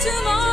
tomorrow.